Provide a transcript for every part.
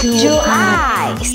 two eyes.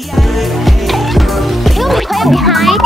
He'll be playing behind?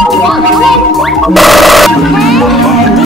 One